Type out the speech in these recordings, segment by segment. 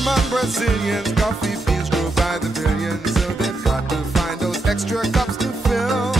among Brazilians, coffee beans grow by the billions, so they've got to find those extra cups to fill.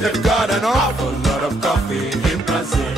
They've got an awful lot of coffee in Brazil.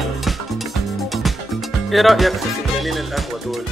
إيه رأيك في فنجانين القهوة دول؟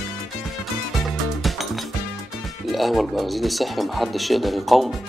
القهوة البرازيلي سحر محدش يقدر يقاومه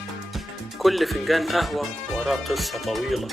كل فنجان قهوة وراه قصة طويلة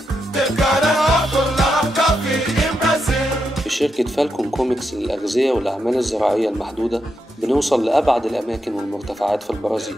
شركة Falcon Comex للأغذية والأعمال الزراعية المحدودة بنوصل لأبعد الأماكن والمرتفعات في البرازيل.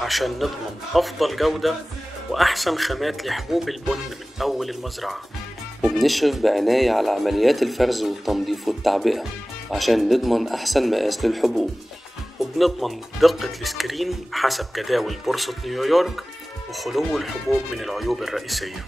عشان نضمن أفضل جودة وأحسن خامات لحبوب البن من أول المزرعة. وبنشرف بعناية على عمليات الفرز والتنظيف والتعبئة عشان نضمن أحسن مقاس للحبوب. وبنضمن دقة ال screen حسب جداول بورصة نيويورك وخلو الحبوب من العيوب الرئيسية.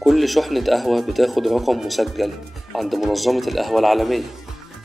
كل شحنة قهوة بتاخد رقم مسجل عند منظمة القهوة العالمية.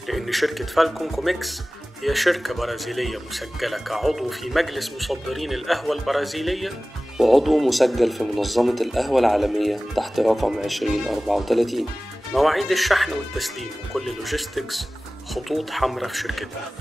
لأن شركة Falcon Comex هي شركة برازيلية مسجلة كعضو في مجلس مصدرين القهوة البرازيلية. وعضو مسجل في منظمة القهوة العالمية تحت رقم 2034 مواعيد الشحن والتسليم وكل logistics خطوط حمراء في شركتنا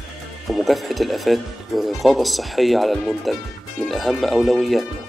ومكافحة الآفات والرقابة الصحية على المنتج من أهم أولوياتنا.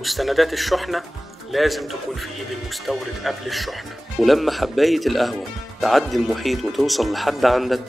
مستندات الشحنة لازم تكون في إيد المستورد قبل الشحنة ولما حباية القهوة تعدي المحيط وتوصل لحد عندك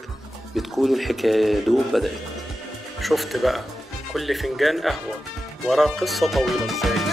بتكون الحكاية دوب بدأت. شفت بقى كل فنجان قهوة وراه قصة طويلة إزاي؟